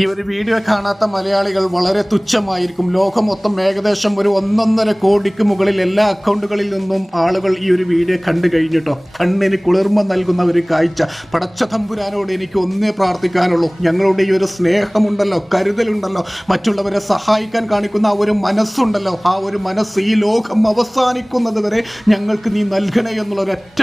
ഈ ഒരു വീഡിയോ കാണാത്ത മലയാളികൾ വളരെ തുച്ഛമായിരിക്കും. ലോകം മൊത്തം ഏകദേശം ഒരു ഒന്നൊന്നര കോടിക്ക് മുകളിൽ എല്ലാ അക്കൗണ്ടുകളിൽ നിന്നും ആളുകൾ ഈ ഒരു വീഡിയോ കണ്ടു കഴിഞ്ഞിട്ടോ കണ്ണിന് കുളിർമ നൽകുന്ന ഒരു കാഴ്ച. പടച്ച തമ്പുരാനോട് എനിക്ക് ഒന്നേ പ്രാർത്ഥിക്കാനുള്ളൂ. ഞങ്ങളുടെ ഈ ഒരു സ്നേഹമുണ്ടല്ലോ കരുതലുണ്ടല്ലോ. മറ്റുള്ളവരെ സഹായിക്കാൻ കാണിക്കുന്ന ആ ഒരു മനസ്സുണ്ടല്ലോ. ആ ഒരു മനസ്സ് ഈ ലോകം അവസാനിക്കുന്നത് വരെ ഞങ്ങൾക്ക് നീ നൽകണേ എന്നുള്ള ഒരൊറ്റ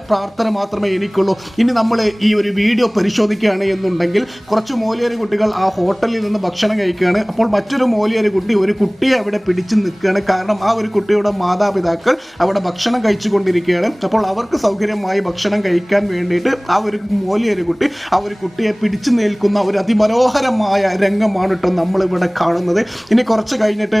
പ്രാർത്ഥന മാത്രമേ എനിക്കുള്ളൂ. ഇനി നമ്മൾ ഈ ഒരു വീഡിയോ പരിശോധിക്കുകയാണ് എന്നുണ്ടെങ്കിൽ കുറച്ച് മോലിയർ കുട്ടികൾ ആ ഹോട്ടലിൽ നിന്ന് ഭക്ഷണം കഴിക്കുകയാണ്. അപ്പോൾ മറ്റൊരു മോലിയർ കുട്ടി ഒരു കുട്ടിയെ അവിടെ പിടിച്ചു നിൽക്കുകയാണ്. കാരണം ആ ഒരു കുട്ടിയുടെ മാതാപിതാക്കൾ അവിടെ ഭക്ഷണം കഴിച്ചുകൊണ്ടിരിക്കുകയാണ്. അപ്പോൾ അവർക്ക് സൗകര്യമായി ഭക്ഷണം കഴിക്കാൻ വേണ്ടിയിട്ട് ആ ഒരു മോലിയർ കുട്ടി ആ ഒരു കുട്ടിയെ പിടിച്ചു നിൽക്കുന്ന ഒരു അതിമനോഹരമായ രംഗമാണ് കേട്ടോ നമ്മളിവിടെ കാണുന്നത്. ഇനി കുറച്ച് കഴിഞ്ഞിട്ട്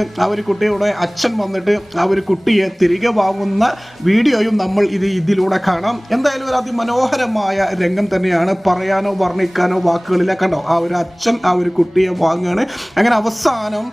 ആ ഒരു കുട്ടിയുടെ അച്ഛൻ വന്നിട്ട് ആ ഒരു കുട്ടിയെ തിരികെ വാങ്ങുന്ന വീഡിയോയും നമ്മൾ ഇത് ഇതിലൂടെ കാണാം. എന്തായാലും ഒരു അതിമനോഹരമായ രംഗം തന്നെയാണ്. പറയാനോ വർണിക്കാനോ വാക്കുകളില്ല. കണ്ടോ? ആ ഒരു അച്ഛൻ ആ ഒരു കുട്ടിയെ വാങ്ങുകയാണ്. അങ്ങനെ അവസാനം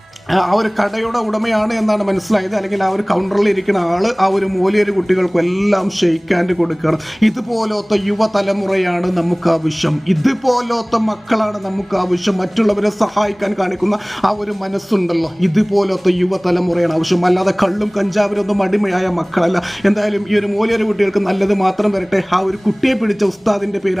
ആ ഒരു കടയുടെ ഉടമയാണ് എന്നാണ് മനസ്സിലായത്. അല്ലെങ്കിൽ ആ ഒരു കൗണ്ടറിൽ ഇരിക്കുന്ന ആൾ ആ ഒരു മൂലിയൊരു കുട്ടികൾക്കും എല്ലാം ഷെയ്ക്കാൻഡ് കൊടുക്കണം ഇതുപോലത്തെ യുവതലമുറയാണ് നമുക്ക് ആവശ്യം ഇതുപോലത്തെ മക്കളാണ് നമുക്ക് ആവശ്യം മറ്റുള്ളവരെ സഹായിക്കാൻ കാണിക്കുന്ന ആ ഒരു മനസ്സുണ്ടല്ലോ. ഇതുപോലത്തെ യുവതലമുറയാണ് ആവശ്യം അല്ലാതെ കള്ളും കഞ്ചാവിനൊന്നും അടിമയായ മക്കളല്ല. എന്തായാലും ഈ ഒരു മൂലിയൊരു കുട്ടികൾക്ക് നല്ലത് മാത്രം വരട്ടെ. ആ ഒരു കുട്ടിയെ പിടിച്ച ഉസ്താദിന്റെ പേര്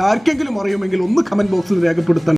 ആർക്കെങ്കിലും അറിയുമെങ്കിൽ ഒന്ന് കമന്റ് ബോക്സിൽ രേഖപ്പെടുത്തണം.